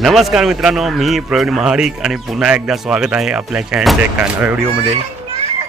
नमस्कार मित्रांनो मी प्रवीण महाडिक आणि पुन्हा एकदा स्वागत आहे आपल्या चॅनलच्या एका नव्या व्हिडिओमध्ये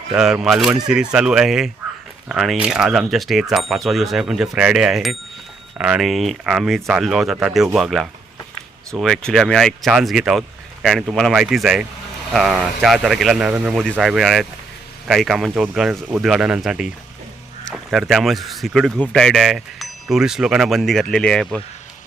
तर मालवण सिरीज चालू आहे आणि आज आमच्या स्टेचा पाचवा दिवस आहे म्हणजे फ्रायडे आहे. आणि आम्ही चाललो आहोत आता देवबागला. सो ॲक्च्युली आम्ही हा एक चान्स घेत आहोत. आणि तुम्हाला माहितीच आहे चार तारखेला नरेंद्र मोदी साहेब येणार आहेत काही कामांच्या उद्घाटन उद्घाटनांसाठी. तर त्यामुळे सिक्युरिटी खूप टाईट आहे. टुरिस्ट लोकांना बंदी घातलेली आहे. पण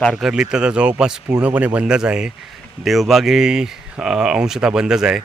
तारकर्ली तर जवळपास पूर्णपणे बंदच आहे. देवबाग ही अंशतः बंदच आहे.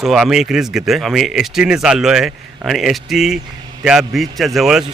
सो आम्ही एक रिस्क घेतो आहे आम्ही एस टीने चाललो आहे आणि एस टी त्या बीचच्या जवळच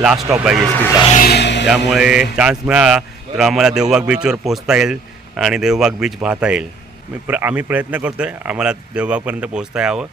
लास्ट स्टॉप आहे एस टीचा त्यामुळे चान्स मिळाला तर आम्हाला देवबाग बीचवर पोहोचता येईल आणि देवबाग बीच पाहता येईल. मी प्र आम्ही प्रयत्न करतो आहे आम्हाला देवबागपर्यंत पोहोचता यावं.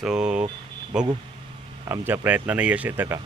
सो बघू. आमच्या प्रयत्नानं यश येतं का?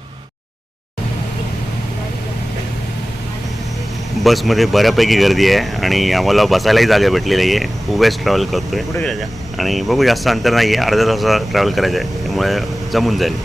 बसमध्ये बऱ्यापैकी गर्दी आहे आणि आम्हाला बसायलाही जागा भेटलेली आहे. उभेच ट्रॅव्हल करतोय. कुठे गेला आणि बघू जास्त अंतर नाही आहे अर्धा तास ट्रॅव्हल करायचं आहे. त्यामुळे जमून जाईल.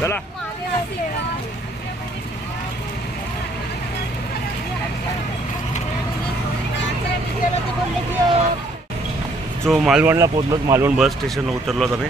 चला. सो मालवणला पोहोचलो मालवण बस स्टेशनला उतरलो आम्ही.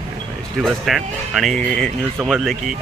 एस बस स्टँड आणि न्यूज समजले की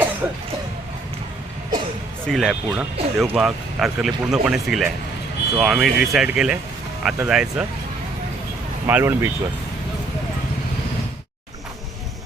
सील आहे पूर्ण. देवबाग तारकर्ली पूर्णपणे सील आहे. सो आम्ही डिसाईड केलं आहे आता जायचं मालवण बीचवर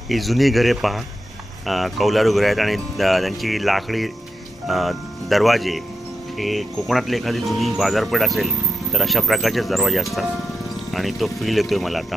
ही जुनी घरे पहा. कौलारू घरे आहेत आणि त्यांची लाकडी दरवाजे. हे कोकणातली एखादी जुनी बाजारपेठ असेल तर अशा प्रकारचेच दरवाजे असतात. आणि तो फील आहे मला आता.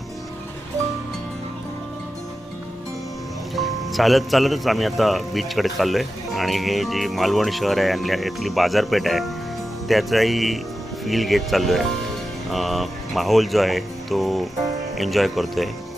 चालत चालतच आम्ही आता बीचकडे चाललो आहे आणि हे जे मालवण शहर आहे आणि इथली बाजारपेठ आहे त्याचाही फील घेत चाललो आहे माहोल जो आहे तो एन्जॉय करतो आहे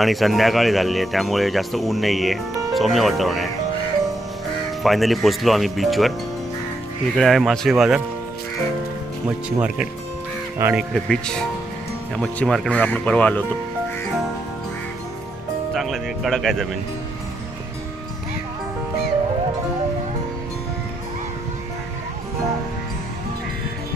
आणि संध्याकाळी झाली आहे त्यामुळे जास्त ऊन नाही आहे सौम्य वातावरण आहे. फायनली पोचलो आम्ही बीचवर इकडे आहे मासळी बाजार मच्छी मार्केट आणि इकडे बीच या मच्छी मार्केटमध्ये आपण परवा आलो होतो. चांगलं कडक आहे जमीन.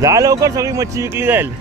जा लवकर सगळी मच्छी विकली जाईल.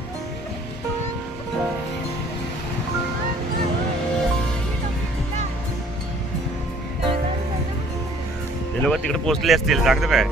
ते लोक तिकडे पोचले असतील सांगतो काय?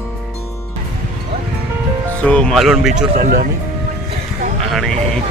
सो मालवण बीचवर चाललो आम्ही. आणि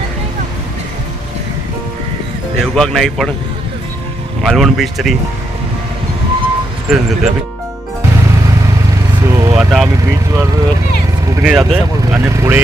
देवबाग नाही पण मालवण बीच तरी देतो आम्ही. सो आता आम्ही बीचवर स्कूटीने आहे आणि पुढे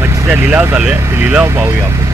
मच्छीचा लिलाव चालू आहे. ते लिलाव पाहूया आपण.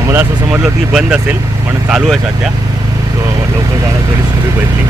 आम्हाला असं समजलं होतं की बंद असेल पण चालू आहे सध्या. सो लवकर जाण्यासाठी सुरू बदली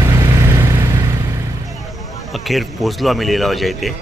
अखेर पोचलो आम्ही लिलावाच्या इथे.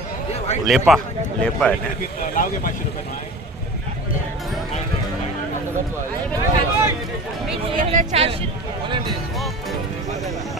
लेपा. लेपा आहे ना.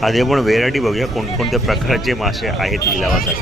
आधी आपण व्हेरायटी बघूया कोणकोणत्या प्रकारचे मासे आहेत लिलावासाठी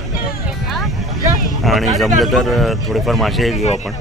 आणि जमलं तर थोडेफार मासे घेऊ आपण.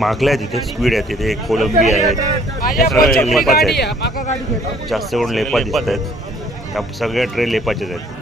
मागले आहेत तिथे स्क्वीड आहे तिथे कोलंबी आहेत हे सगळे लेपाच आहेत. जास्त करून लेपा दिसत आहेत सगळ्या ट्रे लेपाचेच आहेत.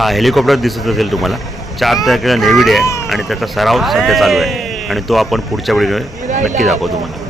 हा हेलिकॉप्टर दिसत असेल तुम्हाला. चार तारखेला नेव्ही डे आहे आणि त्याचा सराव सध्या चालू आहे. आणि तो आपण पुढच्या वेळी नक्की दाखवू तुम्हाला.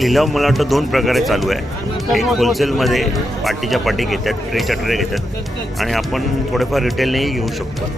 लिलाव मला वाटतं दोन प्रकारे चालू आहे. एक होलसेलमध्ये पाटीच्या पाटी घेतात ट्रेच्या ट्रे घेतात आणि आपण थोडेफार रिटेलनेही घेऊ शकतो.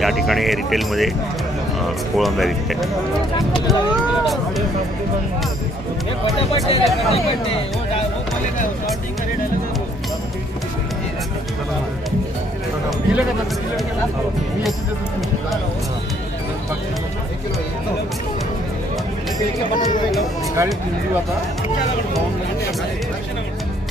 या ठिकाणी रिटेलमध्ये कोळंब्या विकतात.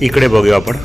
इकडे बघूया आपण.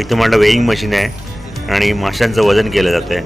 इथं म्हणलं वेईंग मशीन आहे आणि माशांचं वजन केलं जात आहे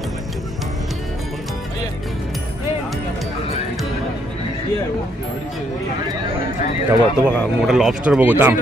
तो बघा मोठा लॉबस्टर बघू थांब.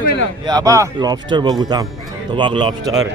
लॉबस्टर बघू थांब. तो बघ लॉबस्टर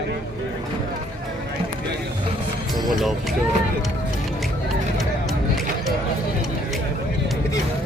लॉबस्टर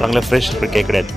चांगले फ्रेश खेकडे आहेत.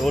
हो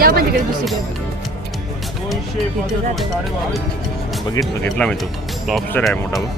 या पण तिकडे दुसरीकडे. बघितलं घेतला मी तो. लॉबस्टर आहे मोठा बघ.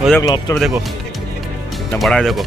हो देखो लॉबस्टर देखो. इतना बडा आहे देखो.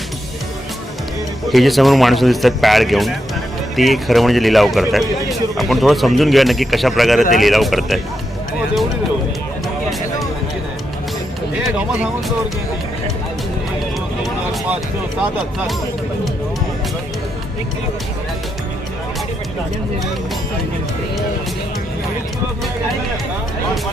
हे जे समोर माणसं दिसतात पॅड घेऊन ते खरं म्हणजे लिलाव करतायत. आपण थोडं समजून घेऊया नक्की कशा प्रकारे ते लिलाव करतायत.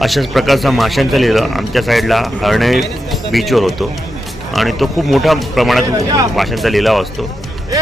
अशाच प्रकारचा माशांचा लिलाव आमच्या साईडला हरणे बीचवर होतो. आणि तो खूप मोठ्या प्रमाणात भाषांचा लिलाव असतो.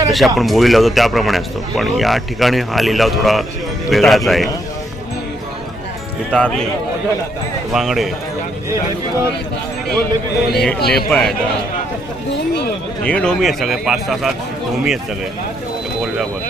जसे आपण बोली लावतो त्याप्रमाणे असतो. पण या ठिकाणी हा लिलाव थोडा वेगळाच आहे. तारली वांगडे. ले- लेप आहेत. हे डोमी आहेत सगळे. पाच सहा सात डोमी आहेत सगळे. बोलल्यावर. बोलव्यावर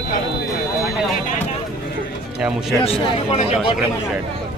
ह्या मुशी आहेत. सगळ्या मुश्या आहेत.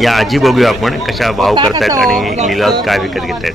या आजी बघूया आपण कशा भाव करतायत आणि लिलावात काय विकत घेत आहेत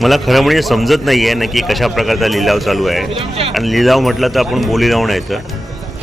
मला खरं म्हणजे समजत नाही आहे नक्की कशा प्रकारचा लिलाव चालू आहे. आणि लिलाव म्हटलं तर आपण बोली लावून येतं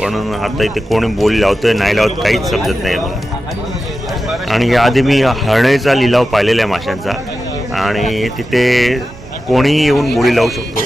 पण आता इथे कोणी बोली लावतोय नाही लावत काहीच समजत नाही मला आणि याआधी मी हरणेचा लिलाव पाहिलेला आहे माशांचा. आणि तिथे कोणीही येऊन बोली लावू शकतो.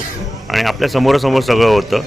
आणि आपल्या समोरासमोर सगळं होतं.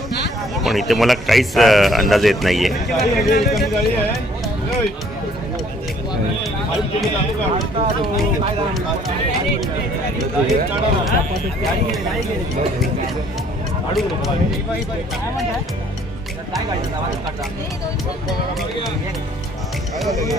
पण इथे मला काहीच अंदाज येत नाही आहे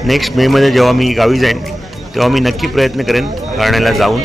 नेक्स्ट मेमध्ये जेव्हा मी गावी जाईन तेव्हा मी नक्की प्रयत्न करेन हरण्याला जाऊन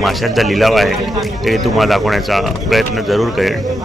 माशांचा लिलाव आहे ते तुम्हाला दाखवण्याचा प्रयत्न जरूर करेन.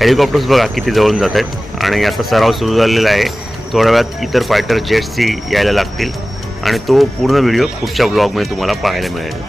हेलिकॉप्टर्स बघा किती जवळून जात आहेत आणि आता सराव सुरू झालेला आहे. थोड्या वेळात इतर फायटर जेट्सही यायला लागतील. आणि तो पूर्ण व्हिडिओ पुढच्या ब्लॉगमध्ये तुम्हाला पाहायला मिळेल.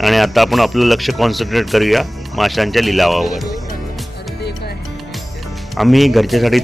आणि आता आपण आपलं लक्ष कॉन्सन्ट्रेट करूया माशांच्या लिलावावर. आम्ही घरच्यासाठी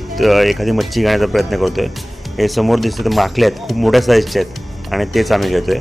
एखादी मच्छी घेण्याचा प्रयत्न करतोय. हे समोर दिसतं तर माकले आहेत खूप मोठ्या साईजचे आहेत. आणि तेच आम्ही घेतोय.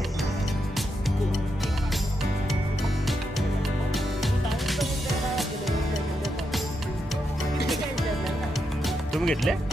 तुम्ही घेतले?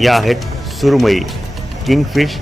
या आहेत सुरमई किंगफिश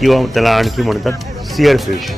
किंवा त्याला आणखी म्हणतात सिअर फिश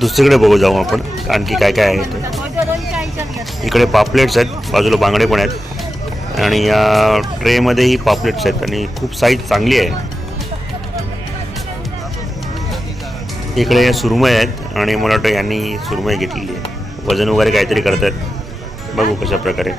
दुसरीकडे बघू जाऊ आपण आणखी काय काय आहे ते इकडे पापलेट्स आहेत बाजूला बांगडे पण आहेत. आणि या ट्रेमध्येही पापलेट्स आहेत आणि खूप साईज चांगली आहे. इकडे या सुरमई आहेत आणि मला वाटतं यांनी सुरमई घेतलेली आहे. वजन वगैरे काहीतरी करतात. बघू कशा प्रकारे.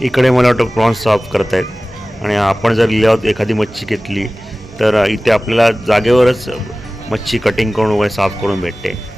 इकडे मला वाटतं प्रॉन्स साफ करतायत. आणि आपण जर लिहावत एखादी मच्छी घेतली तर इथे आपल्याला जागेवरच मच्छी कटिंग करून वगैरे साफ करून भेटते.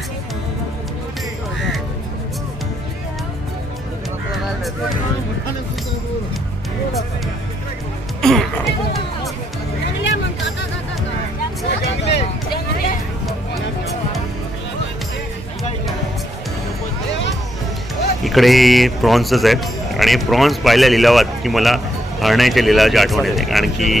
इकडे प्रॉन्सच आहेत. आणि प्रॉन्स पाहिल्या लिलावात की मला हरणाच्या लिलावाची आठवण येते. कारण की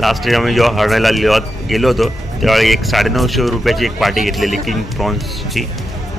लास्ट इयर आम्ही जेव्हा हरणाला लिलावात गेलो होतो त्यावेळी एक साडेनऊशे रुपयाची एक पार्टी घेतलेली किंग प्रॉन्सची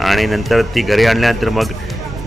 आणि नंतर ती घरी आणल्यानंतर मग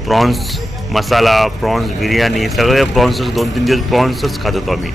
प्रॉन्स मसाला प्रॉन्स बिर्याणी सगळे प्रॉन्सच दोन तीन दिवस प्रॉन्सच खात होतो आम्ही.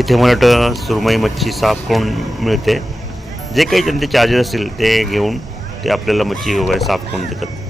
इथे मला वाटतं सुरमई मच्छी साफ करून मिळते. जे काही त्यांचे चार्जेस असतील ते घेऊन ते आपल्याला मच्छी वगैरे साफ करून देतात.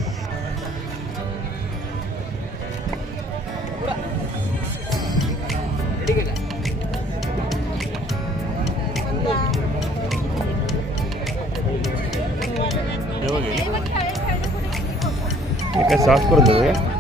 काय साफ करून देतो का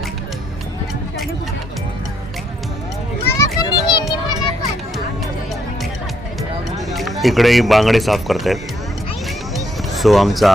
इकडेही बांगडे साफ करतायत. सो आमचा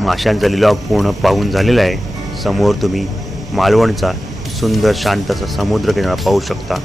माशांचा लिलाव पूर्ण पाहून झालेला आहे. समोर तुम्ही मालवणचा सुंदर शांत असा समुद्र किनारा पाहू शकता.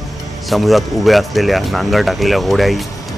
समुद्रात उभ्या असलेल्या नांगर टाकलेल्या होड्याही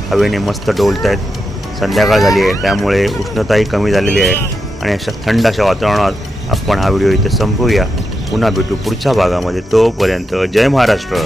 हवेने मस्त डोलत आहेत संध्याकाळ झाली आहे त्यामुळे उष्णताही कमी झालेली आहे. आणि अशा थंड अशा वातावरणात आपण हा व्हिडिओ इथे संपवूया पुन्हा भेटू पुढच्या भागामध्ये. तोपर्यंत जय महाराष्ट्र.